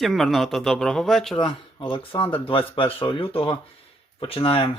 Всім мирного та доброго вечора. Олександр, 21 лютого. Починаємо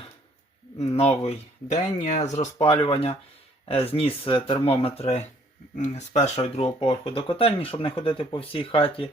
новий день е, з розпалювання. Е, Зніс е, термометри з першого і другого поверху до котельні, щоб не ходити по всій хаті.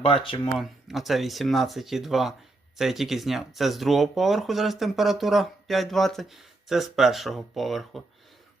Бачимо, оце 18,2. Це я тільки зняв. Це з другого поверху зараз температура 5,20. Це з першого поверху.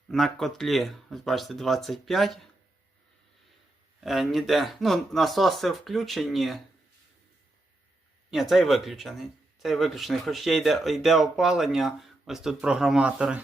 На котлі, бачите, 25. Е, ніде. Ну, насоси включені. Ні, цей виключений. Цей виключений. Хоч є йде, йде опалення, ось тут програматори.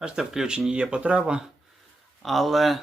Бачите, включені є потреба. Але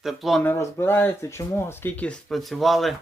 тепло не розбирається. Чому? Оскільки спрацювали.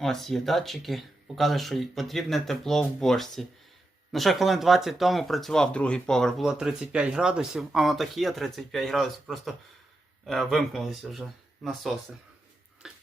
Ось є датчики. Показує, що потрібне тепло в бочці. Ну, ще хвилин 20 тому працював другий поверх. Було 35 градусів, а воно так і є 35 градусів. Просто е, вимкнулися вже насоси.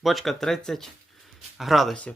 Бочка 30 градусів.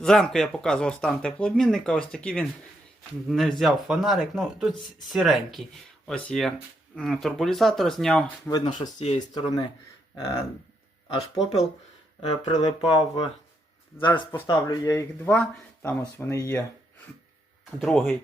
Зранку я показував стан теплообмінника. Ось такий він не взяв фонарик. Ну, тут сіренький. Ось є турбулізатор зняв. Видно, що з цієї сторони е, аж попіл е, прилипав. Зараз поставлю я їх два. Там ось вони є. Другий.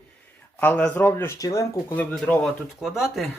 Але зроблю щілинку, коли буду дрова тут вкладати.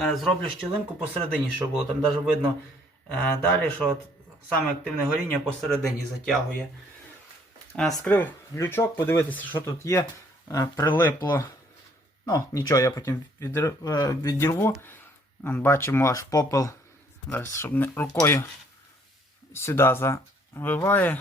Е, Зроблю щілинку посередині, щоб було. Там навіть видно е, далі, що саме активне горіння посередині затягує. Е, Скрив лючок, подивитися, що тут є. Прилипло. Ну, нічого, я потім відірву. Бачимо аж попел. Щоб не рукою сюди завиває.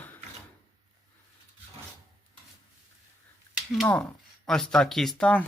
Ну, ось такий стан.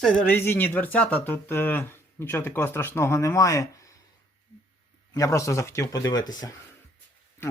Це резинні дверцята, тут е, нічого такого страшного немає. Я просто захотів подивитися.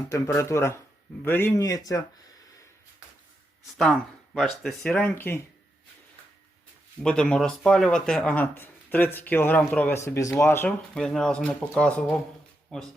Температура вирівнюється. Стан, бачите, сіренький. Будемо розпалювати. Ага, 30 кг дров я собі зважив, я ні разу не показував. Ось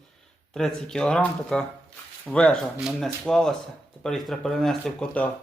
30 кг така вежа мене склалася. Тепер їх треба перенести в котел.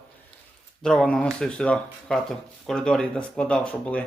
Дрова наносив сюди в хату в коридорі, де складав, щоб були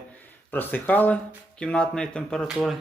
просихали кімнатної температури.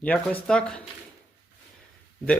Якось так.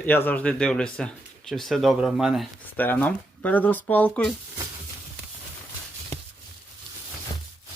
Я завжди дивлюся, чи все добре в мене з теном перед розпалкою.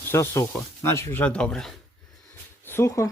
Все сухо, значить вже добре. Сухо.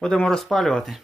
Будемо розпалювати.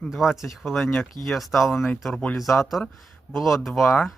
20 хвилин, як є вставлений турбулізатор. Було 2.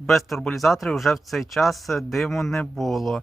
Без турбулізаторів вже в цей час е, диму не було.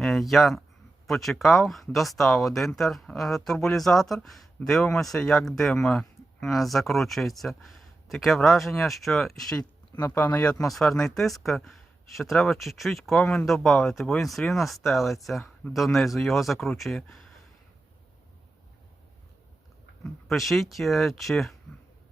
Е, Я почекав, достав один е. Дивимося, як дим е, закручується. Таке враження, що ще й, напевно, є атмосферний тиск, е, що треба чуть-чуть комен додати, бо він все рівно стелиться донизу, його закручує. Пишіть, е, чи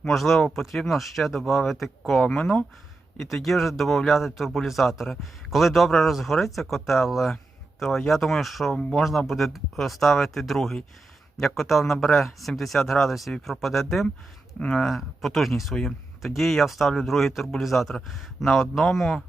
можливо потрібно ще додати комену і тоді вже додати турбулізатори. Коли добре розгориться котел, е, то я думаю, що можна буде е, ставити другий. Як котел набере 70 градусів і пропаде дим, е, потужність свою, тоді я вставлю другий турбулізатор. На одному,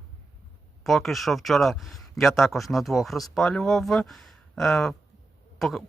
поки що вчора я також на двох розпалював.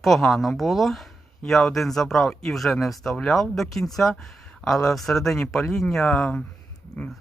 Погано було. Я один забрав і вже не вставляв до кінця, але всередині паління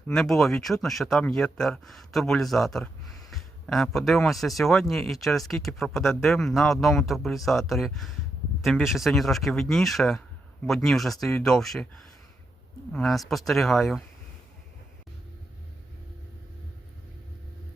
не було відчутно, що там є турбулізатор. Е, Подивимося сьогодні і через скільки пропаде дим на одному турбулізаторі. Тим більше сьогодні трошки видніше, бо дні вже стають довші. Е, Спостерігаю.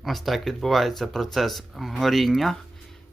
Ось так відбувається процес горіння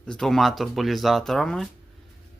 з двома турбулізаторами.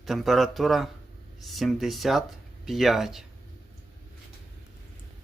Температура 75.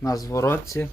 На зворотці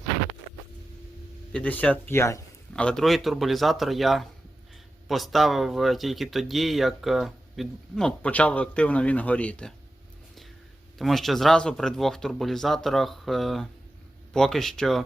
55. Але другий турбулізатор я поставив е, тільки тоді, як е, від, ну, почав активно він горіти. Тому що зразу при двох турбулізаторах е, поки що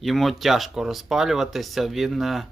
йому тяжко розпалюватися, він е,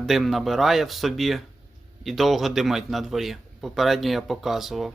дим набирає в собі і довго димить на дворі. Попередньо я показував.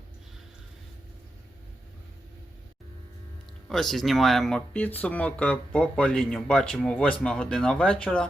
Ось і знімаємо підсумок е, по полінню. Бачимо 8 година вечора.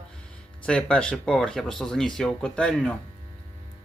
Це перший поверх, я просто заніс його в котельню,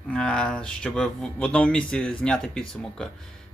е, щоб в одному місці зняти підсумок.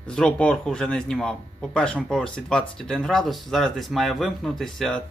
з другого поверху вже не знімав. По першому поверсі 21 градус, зараз десь має вимкнутися,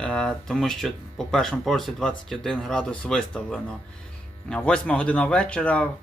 е, тому що по першому поверсі 21 градус виставлено. Е, Восьма година вечора.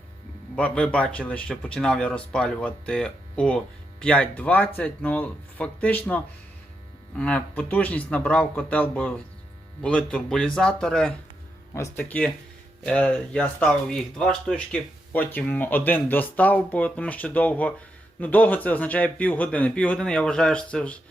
Ви бачили, що починав я розпалювати у 5.20. Ну, фактично е, потужність набрав котел, бо були турбулізатори. Ось такі. Е, Я ставив їх два штучки, потім один достав, бо, тому що довго. Ну, довго це означає півгодини. Півгодини я вважаю, що це ж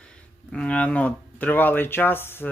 е, ну, тривалий час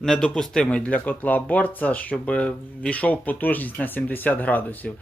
недопустимий для котла борца, щоб війшов потужність на 70 градусів.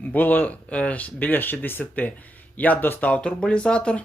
Було біля 60. Я достав турбулізатор.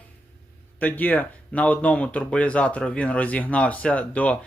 Тоді на одному турбулізатору він розігнався до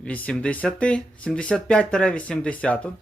80, 75-80.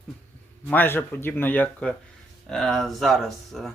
Майже подібно як е, зараз е,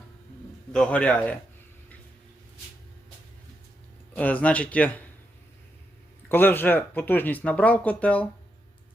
догоряє. Е, значить, е, коли вже потужність набрав котел,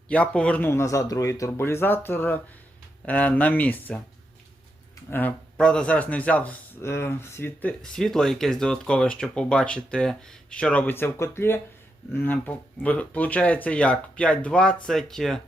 я повернув назад другий турбулізатор е, на місце. Е, Правда, зараз не взяв е, світло якесь додаткове, щоб побачити, що робиться в котлі. Получається як? 5.20, е,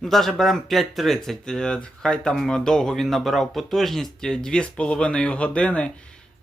ну навіть беремо 5.30. е, Хай там довго він набирав потужність, е, 2,5 години,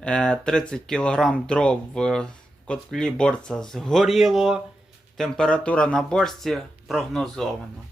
е, 30 кг дров в котлі борца згоріло. Температура на борці прогнозована.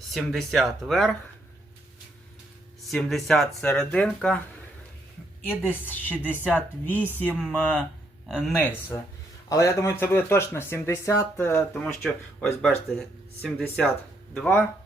70 верх, 70 серединка і десь 68 е, низ. Але я думаю, це буде точно 70, е, тому що ось бачите, 72.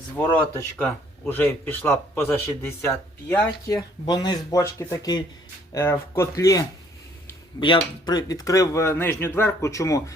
Звороточка вже пішла поза 65, бо низ бочки такий е, в котлі. Я відкрив нижню дверку. Чому?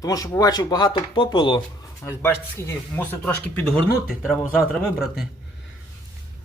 Тому що побачив багато попелу. Ось бачите, скільки мусив трошки підгорнути, треба завтра вибрати.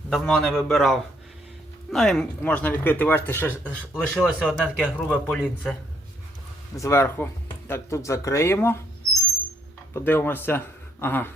Давно не вибирав. Ну і можна відкрити, бачите, ще лишилося одне таке грубе полінце зверху. Так, тут закриємо. Подивимося. Ага.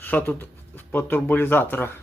Що тут по турбулізаторах?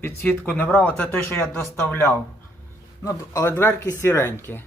Підсвітку не брав, це той, що я доставляв. Ну, але дверки сіренькі.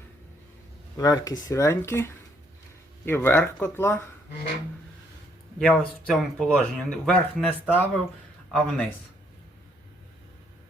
Дверки сіренькі. І верх котла. Я ось в цьому положенні. Вверх не ставив, а вниз.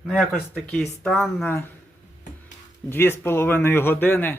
Ну, якось такий стан. з половиною години.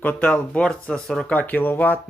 Котел борца 40 кВт,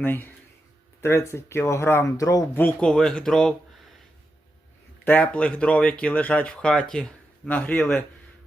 30 кг дров, букових дров, теплих дров, які лежать в хаті. Нагріли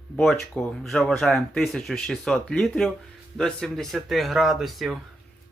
бочку, вже вважаємо 1600 літрів до 70 градусів.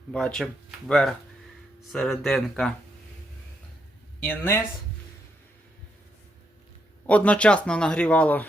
Бачимо верх, серединка і низ. Одночасно нагрівало,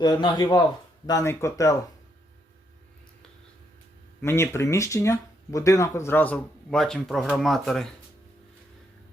е, нагрівав даний котел мені приміщення, будинок, зразу бачимо програматори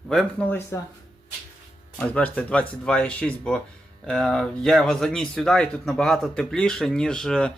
вимкнулися. Ось бачите, 22,6, бо е, я його заніс сюди і тут набагато тепліше, ніж е,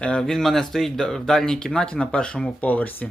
він в мене стоїть в дальній кімнаті на першому поверсі.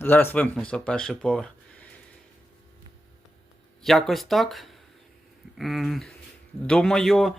Зараз вимкнувся перший поверх. Якось так. Думаю,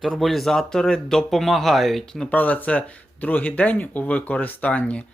турбулізатори допомагають. Ну, правда, це другий день у використанні.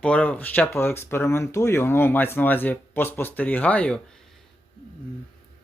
По- Ще поекспериментую, ну, мається на увазі поспостерігаю.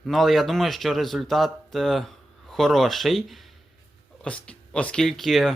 Ну, але я думаю, що результат е, хороший, оскільки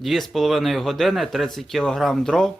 2,5 години 30 кг дров,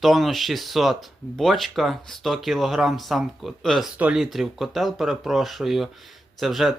тонну 600 бочка, 100 кг сам е, 100 літрів котел, перепрошую, це вже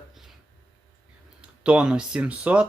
тонну 700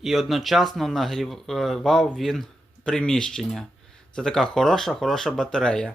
і одночасно нагрівав він приміщення. Це така хороша, хороша батарея.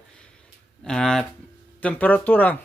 Е, температура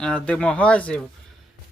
е, димогазів.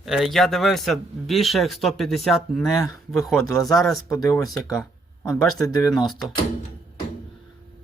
е, я дивився, більше як 150 не виходило. Зараз подивимось, яка. От бачите, 90.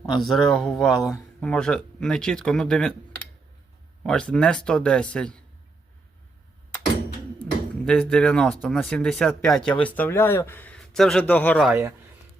Зреагувало. Ну, Може, не чітко, ну 9. Бачите, не 110. Десь 90. На 75 я виставляю. Це вже догорає.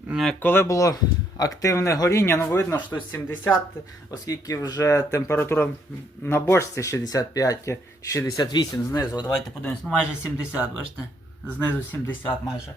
Е, Коли було активне горіння, ну видно, що 70, оскільки вже температура на бочці 65, 68 знизу. Давайте подивимось. Ну майже 70, бачите? знизу 70 майже.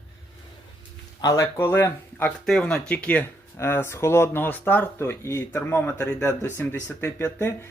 Але коли активно тільки з холодного старту і термометр йде до 75,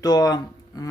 то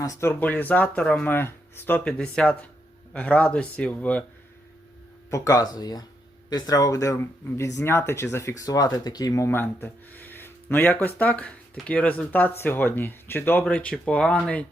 з турбулізаторами 150 градусів е, показує. Десь треба буде відзняти чи зафіксувати такі моменти. Ну, якось так. Такий результат сьогодні. Чи добрий, чи поганий.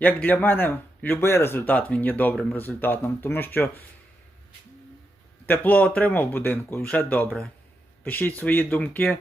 Як для мене, будь-який результат він є добрим результатом, тому що тепло отримав в будинку вже добре. Пишіть свої думки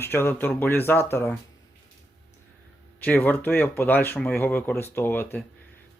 щодо турбулізатора. Чи вартує в подальшому його використовувати?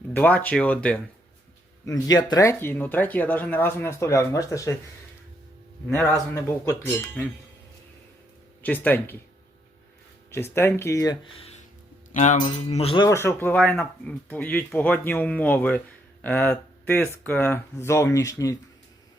Два чи один. Є третій, але третій я навіть ні разу не вставляв. Він, бачите, ще ні разу не був в котлі. Він чистенький. Чистенький є. Е, Можливо, що впливає на погодні умови, е, тиск е, зовнішній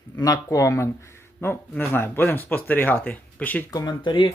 на комен. Ну, не знаю, будемо спостерігати. Пишіть коментарі.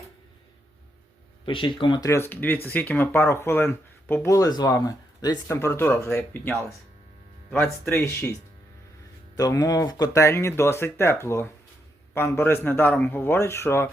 Пишіть коментарі. Дивіться, скільки ми пару хвилин побули з вами. Дивіться, температура вже як піднялась. 23,6. Тому в котельні досить тепло. Пан Борис недаром говорить, що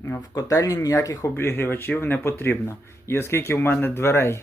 в котельні ніяких обігрівачів не потрібно. І оскільки в мене дверей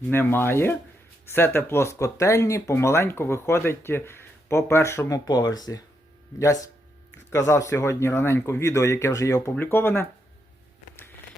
немає, все тепло з котельні помаленьку виходить по першому поверсі. Я сказав сьогодні раненько відео, яке вже є опубліковане.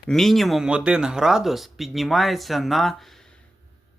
Мінімум 1 градус піднімається на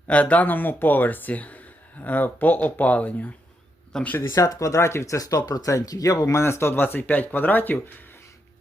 е, даному поверсі е, по опаленню. Там 60 квадратів це 100%. Є, бо в мене 125 квадратів.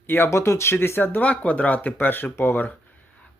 І або тут 62 квадрати перший поверх,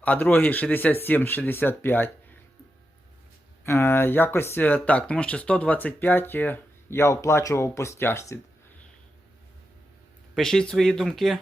а другий 67-65. Е, якось так, тому що 125 е, я оплачував по стяжці. Пишіть свої думки,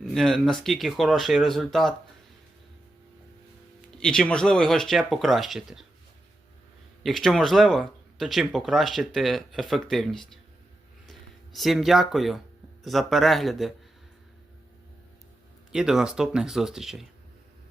е, наскільки хороший результат. І чи можливо його ще покращити. Якщо можливо, то чим покращити ефективність. Всім дякую за перегляди і до наступних зустрічей.